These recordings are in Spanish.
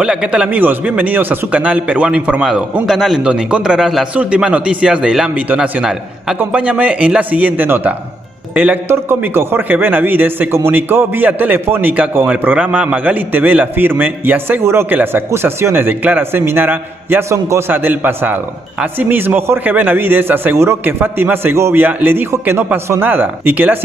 Hola, ¿qué tal amigos? Bienvenidos a su canal Peruano Informado, un canal en donde encontrarás las últimas noticias del ámbito nacional. Acompáñame en la siguiente nota. El actor cómico Jorge Benavides se comunicó vía telefónica con el programa Magali TV La Firme y aseguró que las acusaciones de Clara Seminara ya son cosa del pasado. Asimismo, Jorge Benavides aseguró que Fátima Segovia le dijo que no pasó nada y que las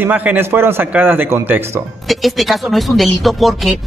imágenes fueron sacadas de contexto. Este, este caso no es un delito porque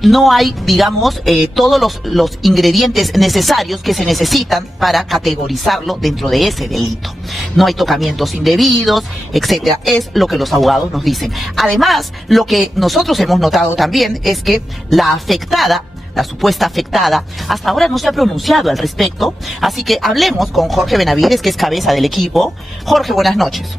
no hay, digamos, eh, todos los, los ingredientes necesarios que se necesitan para categorizarlo dentro de ese delito. No hay tocamientos indebidos, etcétera. Es lo que los abogados nos dicen. Además, lo que nosotros hemos notado también es que la afectada la supuesta afectada, hasta ahora no se ha pronunciado al respecto, así que hablemos con Jorge Benavides, que es cabeza del equipo. Jorge, buenas noches.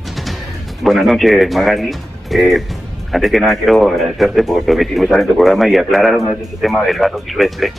Buenas noches, Magali. Eh, antes que nada quiero agradecerte por permitirme estar en tu programa y aclarar una vez ese tema del gato silvestre,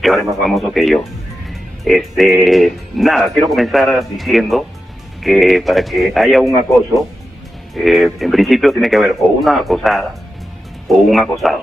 que ahora es más famoso que yo. Este, nada, quiero comenzar diciendo que para que haya un acoso, eh, en principio tiene que haber o una acosada o un acosado.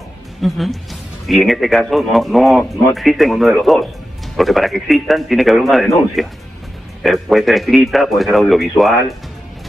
Y en este caso no, no, no existen uno de los dos, porque para que existan tiene que haber una denuncia. Eh, puede ser escrita, puede ser audiovisual,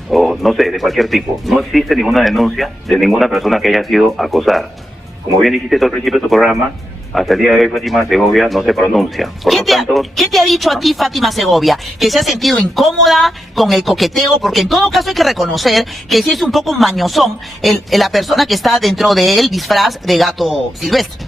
o no sé, de cualquier tipo. No existe ninguna denuncia de ninguna persona que haya sido acosada. Como bien dijiste tú al principio de tu programa, hasta el día de hoy Fátima Segovia no se pronuncia. Por ¿Qué, lo te ha, tanto, qué te ha dicho a ti Fátima Segovia? Que se ha sentido incómoda con el coqueteo, porque en todo caso hay que reconocer que sí es un poco mañosón el, el- la persona que está dentro del disfraz de gato silvestre.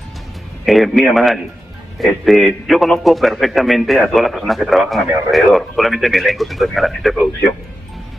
Eh, mira, Manali, este, yo conozco perfectamente a todas las personas que trabajan a mi alrededor, solamente mi elenco, sino también a la gente de producción.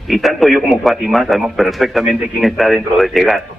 Y tanto yo como Fátima sabemos perfectamente quién está dentro de ese gato.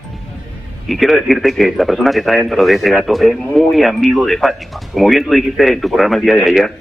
Y quiero decirte que la persona que está dentro de ese gato es muy amigo de Fátima. Como bien tú dijiste en tu programa el día de ayer,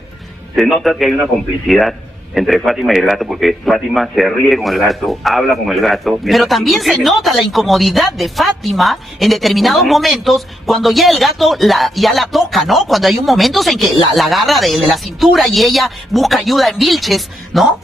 se nota que hay una complicidad entre Fátima y el gato, porque Fátima se ríe con el gato, habla con el gato. Pero también se nota la incomodidad de Fátima en determinados momentos cuando ya el gato la, ya la toca, ¿no? Cuando hay un momentos en que la, la agarra de, de la cintura y ella busca ayuda en Vilches, ¿no?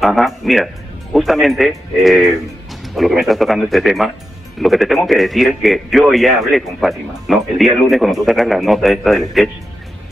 Ajá, mira, justamente, eh, por lo que me estás tocando este tema, lo que te tengo que decir es que yo ya hablé con Fátima, ¿no? El día lunes cuando tú sacas la nota esta del sketch,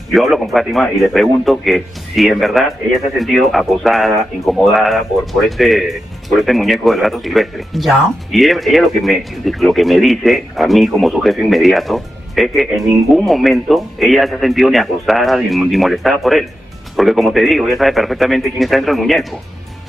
yo hablo con Fátima y le pregunto que si en verdad ella se ha sentido acosada, incomodada por, por este por este muñeco del gato silvestre. Ya. Y ella, ella lo que me lo que me dice a mí como su jefe inmediato es que en ningún momento ella se ha sentido ni acosada ni, ni molestada por él. Porque como te digo, ella sabe perfectamente quién está dentro del muñeco.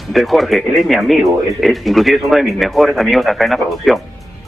Entonces Jorge, él es mi amigo, es, es inclusive es uno de mis mejores amigos acá en la producción.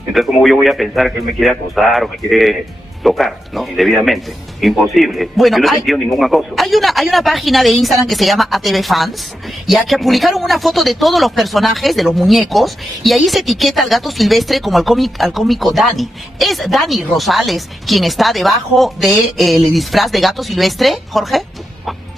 Entonces cómo yo voy a pensar que él me quiere acosar o me quiere tocar, ¿no? Indebidamente. Imposible. Bueno, yo no he sentido ningún acoso. Hay una, hay una página de Instagram que se llama ATV Fans, ya que publicaron una foto de todos los personajes, de los muñecos, y ahí se etiqueta al gato silvestre como al, cómic, al cómico Dani. ¿Es Dani Rosales quien está debajo del disfraz de gato silvestre, Jorge?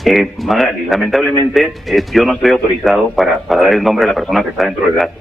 Eh, Magali, lamentablemente eh, yo no estoy autorizado para, para dar el nombre de la persona que está dentro del gato.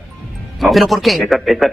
¿no? ¿Pero por qué? Esta, esta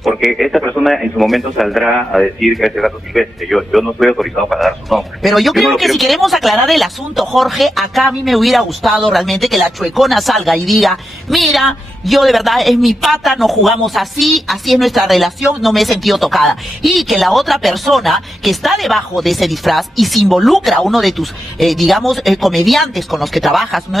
porque esta persona en su momento saldrá a decir que es el gato silvestre. Yo, yo no estoy autorizado para dar su nombre. Pero yo creo que quiero- si queremos aclarar el asunto, Jorge, acá a mí me hubiera gustado realmente que la chuecona salga y diga, mira, yo de verdad es mi pata, nos jugamos así, así es nuestra relación, no me he sentido tocada. Y que la otra persona que está debajo de ese disfraz y se involucra a uno de tus, eh, digamos, eh, comediantes con los que trabajas, uno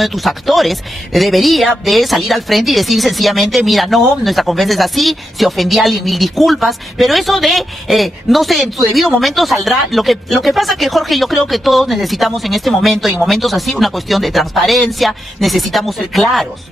de tus actores, eh, debería de salir al frente y decir sencillamente, mira, no, nuestra confianza es así, si ofendí a alguien, mil disculpas, pero eso de, eh, no sé, en su debido momento saldrá. Lo que, lo que pasa que, Jorge, yo creo que todos necesitamos en este momento y en momentos así una cuestión de transparencia, necesitamos ser claros.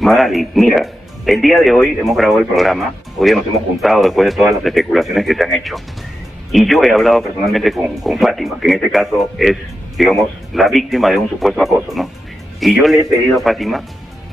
Magali, mira, el día de hoy hemos grabado el programa, hoy nos hemos juntado después de todas las especulaciones que se han hecho. Y yo he hablado personalmente con, con Fátima, que en este caso es, digamos, la víctima de un supuesto acoso, ¿no? Y yo le he pedido a Fátima,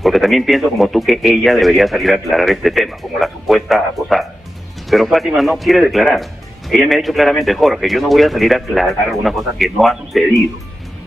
porque también pienso como tú que ella debería salir a aclarar este tema, como la supuesta acosada. Pero Fátima no quiere declarar. Ella me ha dicho claramente, Jorge, yo no voy a salir a aclarar una cosa que no ha sucedido.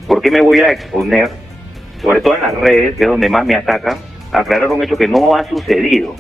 ¿Por qué me voy a exponer, sobre todo en las redes, que es donde más me atacan, a aclarar un hecho que no ha sucedido?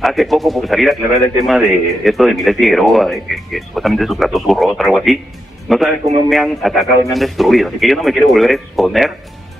Hace poco, por salir a aclarar el tema de esto de Milet Figueroa, de que, supuestamente suplantó su rostro o algo así, no sabes cómo me han atacado y me han destruido. Así que yo no me quiero volver a exponer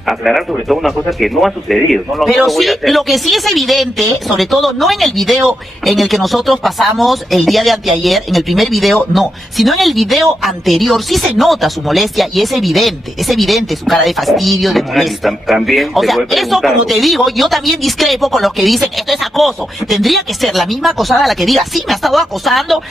aclarar sobre todo una cosa que no ha sucedido. No, Pero sí, lo que sí es evidente, sobre todo no en el video en el que nosotros pasamos el día de anteayer, en el primer video, no, sino en el video anterior, sí se nota su molestia y es evidente, es evidente su cara de fastidio, de molestia. También o sea, eso como te digo, yo también discrepo con los que dicen esto es acoso. Tendría que ser la misma acosada la que diga, sí, me ha estado acosando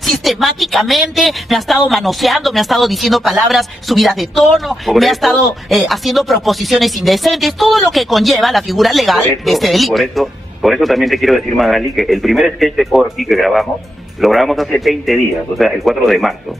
sistemáticamente, me ha estado manoseando, me ha estado diciendo palabras subidas de tono, me ha estado eh, haciendo proposiciones indecentes, todo lo que conlleva la figura legal de este delito. Por eso, por eso también te quiero decir, Magali, que el primer sketch de Corti que grabamos, lo grabamos hace 20 días, o sea, el 4 de marzo.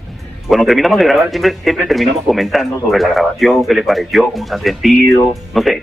Cuando terminamos de grabar, siempre, siempre terminamos comentando sobre la grabación, qué le pareció, cómo se han sentido, no sé.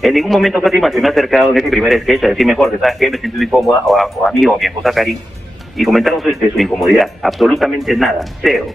En ningún momento Fátima se me ha acercado en ese primer sketch a decir mejor, ¿sabes qué? Me siento incómoda, o a, mí o a mi esposa Karim, y comentamos de su incomodidad. Absolutamente nada, cero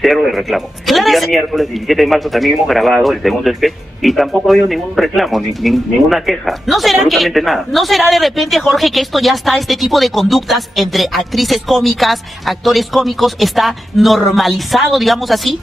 cero de reclamo. El día miércoles 17 de marzo también hemos grabado el segundo sketch y tampoco ha habido ningún reclamo, ni, ninguna queja. ¿No será que, nada. ¿No será de repente, Jorge, que esto ya está, este tipo de conductas entre actrices cómicas, actores cómicos, está normalizado, digamos así?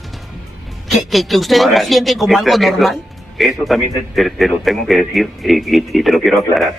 ¿Que, que, ustedes lo sienten como algo normal? Eso, también te, lo tengo que decir y, y te lo quiero aclarar.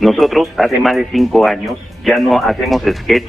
Nosotros hace más de cinco años ya no hacemos sketch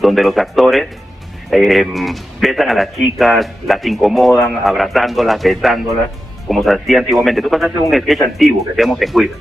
donde los actores eh, besan a las chicas, las incomodan, abrazándolas, besándolas, como se hacía antiguamente. Tú pasaste un sketch antiguo que hacíamos en Cuida.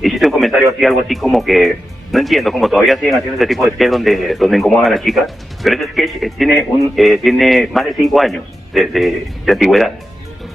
Hiciste un comentario así, algo así como que, no entiendo, como todavía siguen haciendo ese tipo de sketch donde, donde incomodan a las chicas, pero ese sketch eh, tiene, un, eh, tiene más de cinco años de, antigüedad.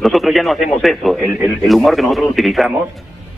Nosotros ya no hacemos eso, el, el, humor que nosotros utilizamos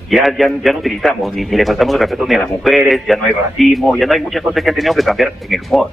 ya, ya, ya no utilizamos, ni, ni, le faltamos el respeto ni a las mujeres, ya no hay racismo, ya no hay muchas cosas que han tenido que cambiar en el humor.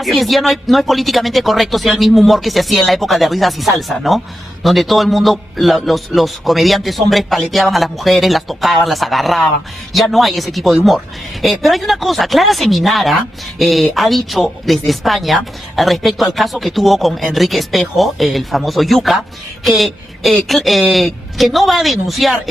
Así es, ya no, no es políticamente correcto ser el mismo humor que se hacía en la época de risas y salsa, ¿no? Donde todo el mundo, los, los comediantes hombres paleteaban a las mujeres, las tocaban, las agarraban. Ya no hay ese tipo de humor. Eh, pero hay una cosa, Clara Seminara eh, ha dicho desde España, respecto al caso que tuvo con Enrique Espejo, el famoso Yuca, que, eh, que no va a denunciar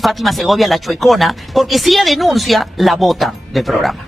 Fátima Segovia la chuecona, porque si ella denuncia, la bota del programa.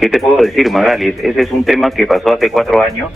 ¿Qué te puedo decir, Magali? Ese es un tema que pasó hace cuatro años,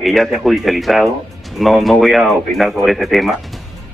que ya se ha judicializado. No, no voy a opinar sobre ese tema.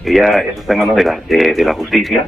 Ya eso está en manos de la, de, la justicia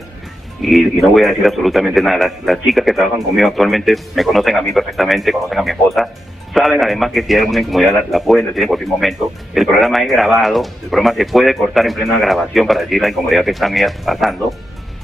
y, no voy a decir absolutamente nada. Las, chicas que trabajan conmigo actualmente me conocen a mí perfectamente, conocen a mi esposa. Saben además que si hay alguna incomodidad la, pueden decir en cualquier momento. El programa es grabado, el programa se puede cortar en plena grabación para decir la incomodidad que están ellas pasando,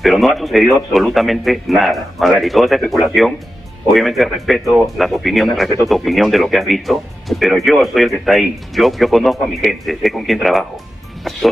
pero no ha sucedido absolutamente nada, Magali. Toda esa especulación Obviamente respeto las opiniones, respeto tu opinión de lo que has visto, pero yo soy el que está ahí. Yo, yo conozco a mi gente, sé con quién trabajo.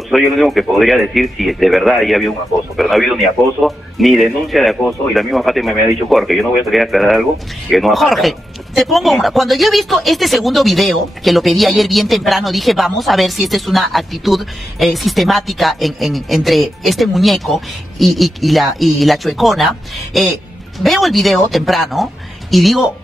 soy el único que podría decir si de verdad ahí había un acoso, pero no ha habido ni acoso, ni denuncia de acoso, y la misma Fátima me ha dicho, Jorge, yo no voy a salir a aclarar algo que no ha Jorge, te pongo una. Cuando yo he visto este segundo video, que lo pedí ayer bien temprano, dije, vamos a ver si esta es una actitud eh, sistemática en, entre este muñeco y, y, la, y la chuecona. Eh, veo el video temprano y digo,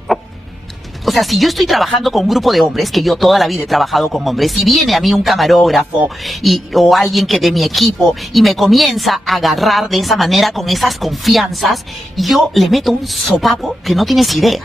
o sea, si yo estoy trabajando con un grupo de hombres, que yo toda la vida he trabajado con hombres, si viene a mí un camarógrafo y, o alguien que de mi equipo y me comienza a agarrar de esa manera con esas confianzas, yo le meto un sopapo que no tienes idea.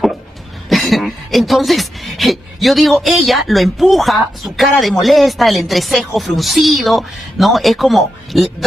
Entonces, yo digo, ella lo empuja, su cara de molesta, el entrecejo fruncido, ¿no? Es como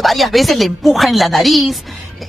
varias veces le empuja en la nariz,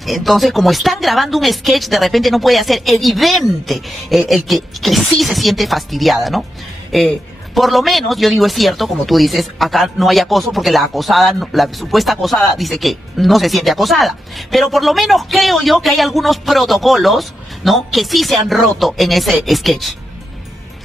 entonces, como están grabando un sketch, de repente no puede hacer evidente eh, el que, que, sí se siente fastidiada, ¿no? Eh, por lo menos, yo digo, es cierto, como tú dices, acá no hay acoso porque la acosada, la supuesta acosada dice que no se siente acosada. Pero por lo menos creo yo que hay algunos protocolos, ¿no? Que sí se han roto en ese sketch.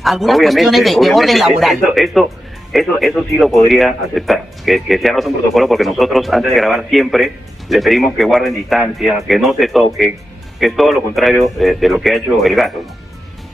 Algunas cuestiones de, orden laboral. Eso, eso, eso, eso sí lo podría aceptar, que, que se ha roto un protocolo porque nosotros antes de grabar siempre le pedimos que guarden distancia, que no se toque, que es todo lo contrario de, lo que ha hecho el gato.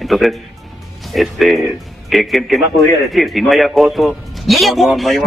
Entonces, este, ¿qué, más podría decir? Si no hay acoso, ¿Y hay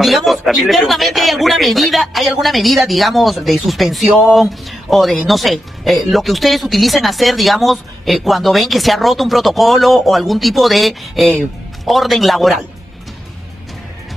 digamos, internamente hay alguna medida, hay alguna medida, digamos, de suspensión o de, no sé, eh, lo que ustedes utilicen hacer, digamos, eh, cuando ven que se ha roto un protocolo o algún tipo de eh, orden laboral?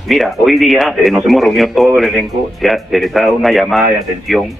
Mira, hoy día nos hemos reunido todo el elenco, se, se les ha dado una llamada de atención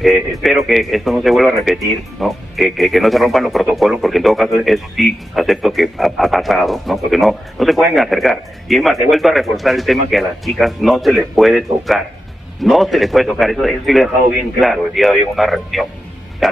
eh, espero que esto no se vuelva a repetir, ¿no? Que, que, no se rompan los protocolos, porque en todo caso eso sí acepto que ha, pasado, ¿no? Porque no, no se pueden acercar. Y es más, he vuelto a reforzar el tema que a las chicas no se les puede tocar. no se les puede tocar, eso, eso sí lo he dejado bien claro el día de hoy en una reunión.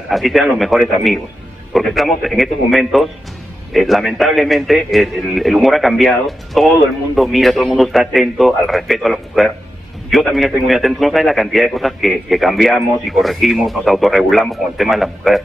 Así sean los mejores amigos, porque estamos en estos momentos, eh, lamentablemente el, humor ha cambiado, todo el mundo mira, todo el mundo está atento al respeto a la mujer. Yo también estoy muy atento, no sabes la cantidad de cosas que, cambiamos y corregimos, nos autorregulamos con el tema de la mujer.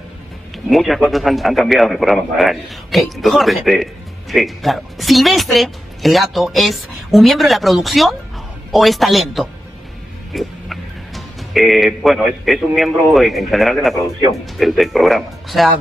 Muchas cosas han, cambiado en el programa Magali. Entonces, este, sí. Claro. Silvestre, el gato, ¿es un miembro de la producción o es talento? Eh, bueno, es, un miembro en, general de la producción del, programa. O sea,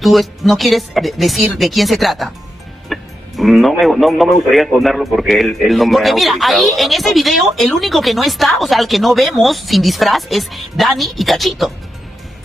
tú no quieres decir de quién se trata. No me, no, me gustaría esconderlo porque él, él no me Porque mira, ahí en ese video el único que no está, o sea, el que no vemos sin disfraz es Dani y Cachito.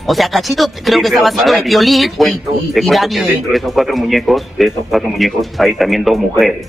O sea, Cachito creo que estaba haciendo de violín y, Dani dentro de esos cuatro muñecos, de esos cuatro muñecos hay también dos mujeres.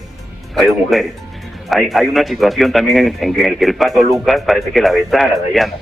Hay dos mujeres hay, hay una situación también en, que el que el pato Lucas parece que la besara Dayana.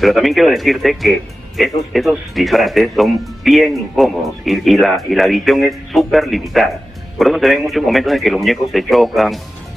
Pero también quiero decirte que esos, esos disfraces son bien incómodos y, la, y la visión es súper limitada. Por eso se ven muchos momentos en que los muñecos se chocan,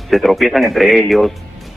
se tropiezan entre ellos.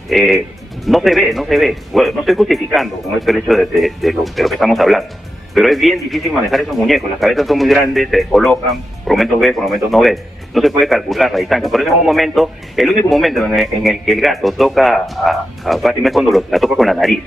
Eh, no se ve, no se ve. Bueno, no estoy justificando con esto el hecho de, lo, lo que estamos hablando. Pero es bien difícil manejar esos muñecos. Las cabezas son muy grandes, se colocan, por momentos ves, por momentos no ves no se puede calcular la distancia. Por eso en un momento, el único momento en el, que el gato toca a, a Fátima es cuando la toca con la nariz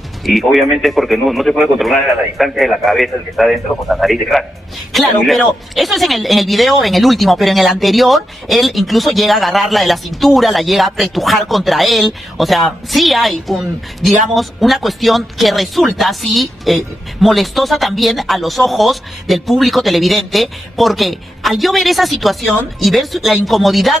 y obviamente es porque no, no se puede controlar a la distancia de la cabeza el que está dentro con la nariz de grande. Claro, pero eso es en el, en el video, en el último, pero en el anterior, él incluso llega a agarrarla de la cintura, la llega a pretujar contra él, o sea, sí hay un, digamos, una cuestión que resulta así eh, molestosa también a los ojos del público televidente, porque al yo ver esa situación y ver la incomodidad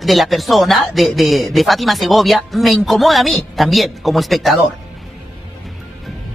de la persona, de, de, de Fátima Segovia, me incomoda a mí también como espectador.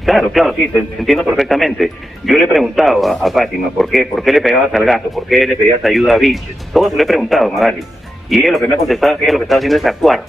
Claro, claro, sí, te, entiendo perfectamente. Yo le he preguntado a, Fátima, ¿por qué? ¿Por qué le pegabas al gato? ¿Por qué le pedías ayuda a Vilches? Todo se lo he preguntado, Magali. Y ella lo que me ha contestado es que ella lo que estaba haciendo es actuar,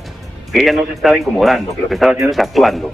que ella no se estaba incomodando, que lo que estaba haciendo es actuando.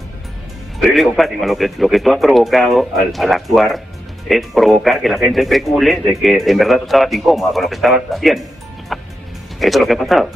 Pero yo le digo, Fátima, lo que, lo que tú has provocado al, al actuar es provocar que la gente especule de que en verdad tú estabas incómoda con lo que estabas haciendo. Eso es lo que ha pasado.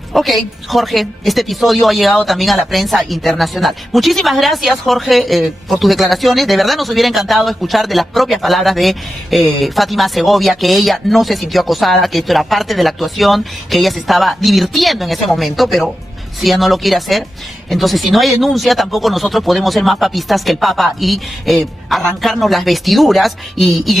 Ok, Jorge, este episodio ha llegado también a la prensa internacional. Muchísimas gracias, Jorge, eh, por tus declaraciones. De verdad nos hubiera encantado escuchar de las propias palabras de eh, Fátima Segovia, que ella no se sintió acosada, que esto era parte de la actuación, que ella se estaba divirtiendo en ese momento, pero si ella no lo quiere hacer. Entonces, si no hay denuncia, tampoco nosotros podemos ser más papistas que el Papa y eh, arrancarnos las vestiduras y, y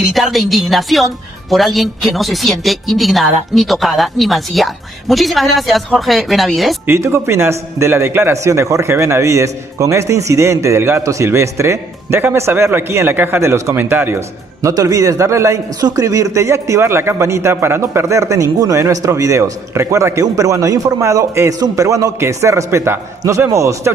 gritar de indignación por alguien que no se siente indignada, ni tocada, ni mancillada. Muchísimas gracias, Jorge Benavides. ¿Y tú qué opinas de la declaración de Jorge Benavides con este incidente del gato silvestre? Déjame saberlo aquí en la caja de los comentarios. No te olvides darle like, suscribirte y activar la campanita para no perderte ninguno de nuestros videos. Recuerda que un peruano informado es un peruano que se respeta. Nos vemos, chao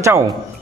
chao.